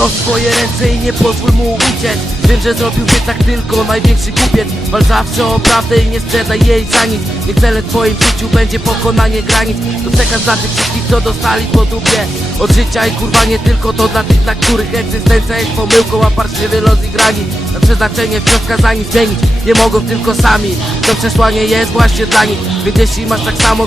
los swoje ręce i nie pozwól mu uciec. Wiem, że zrobił tak tylko największy kupiec. Walcz zawsze o prawdę i nie sprzedaj jej za nic. Niech celem twoim życiu będzie pokonanie granic. To przekaz dla tych wszystkich, co dostali po dupie. Od życia i kurwa nie tylko to dla tych, dla których egzystencja jest pomyłką A parszywy los i granic Na przeznaczenie wciąż skazani zmienić Nie mogą tylko sami. To przesłanie jest właśnie dla nich. Więc jeśli masz tak samo,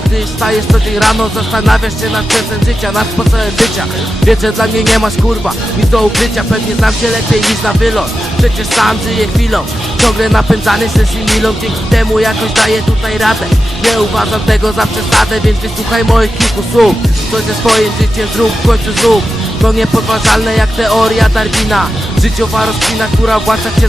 gdy wstajesz co dzień rano Zastanawiasz się nad sensem życia, nad sposobem bycia Wiesz, że dla mnie nie masz kurwa nic do ukrycia. Pewnie znam cię lepiej niż na wylot. Przecież sam żyję chwilą. Ciągle napędzany sesji milą. Dzięki temu jakoś daję tutaj radę. Nie uważam tego za przesadę Więc wysłuchaj moich kilku słów. Coś ze swoim życiem zrób, w końcu zrób to niepodważalne jak teoria Darwina. Życiowa rozkmina, która włączać się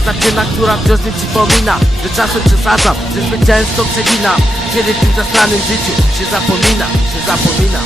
zaczyna Która wciąż mi przypomina, że czasem przesadzam Że zbyt często przeginam Kiedy w tym zastranym życiu się zapomina Się zapomina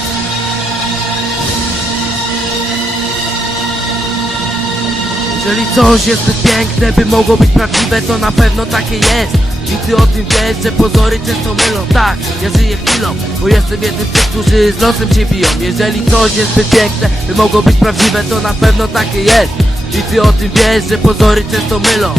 Jeżeli coś jest zbyt piękne, by mogło być prawdziwe, to na pewno takie jest. I ty o tym wiesz, że pozory często mylą. Tak, ja żyję chwilą, bo jestem jednym z tych, którzy z losem się biją. Jeżeli coś jest zbyt piękne, by mogło być prawdziwe, to na pewno takie jest. I ty o tym wiesz, że pozory często mylą.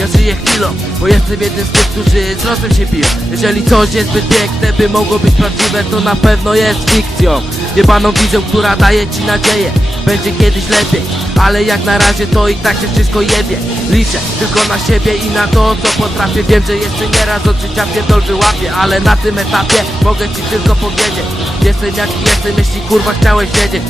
Ja żyję chwilą, bo jestem jednym z tych, którzy z losem się biją. Jeżeli coś jest zbyt piękne, by mogło być prawdziwe, to na pewno jest fikcją. Jebaną wizją, która daje ci nadzieję Będzie kiedyś lepiej, ale jak na razie to i tak się wszystko jebie. Liczę tylko na siebie i na to, co potrafię. Wiem, że jeszcze nieraz od życia pierdol wyłapię Ale na tym etapie mogę ci tylko powiedzieć. Jestem jaki jestem, jeśli kurwa chciałeś wiedzieć.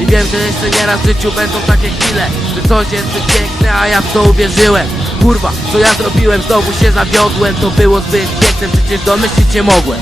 I wiem, że jeszcze nieraz w życiu będą takie chwile Że coś jest piękne, a ja w to uwierzyłem. Kurwa, co ja zrobiłem, znowu się zawiodłem. To było zbyt piękne, przecież domyślić się mogłem.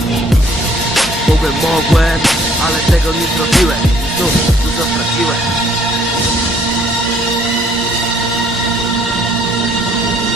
Mogłem, mogłem, ale tego nie zrobiłem. Znów dużo straciłem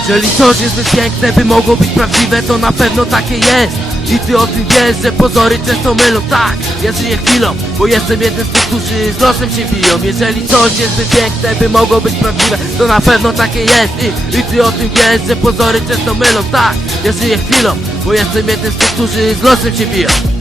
Jeżeli coś jest zbyt piękne, by mogło być prawdziwe, to na pewno takie jest. I ty o tym wiesz, że pozory często mylą. Tak, ja żyję chwilą, bo jestem jednym z tych, którzy z losem się biją. Jeżeli coś jest zbyt piękne, by mogło być prawdziwe, to na pewno takie jest. I, i ty o tym wiesz, że pozory często mylą. Tak, ja żyję chwilą, bo jestem jednym z tych, którzy z losem się biją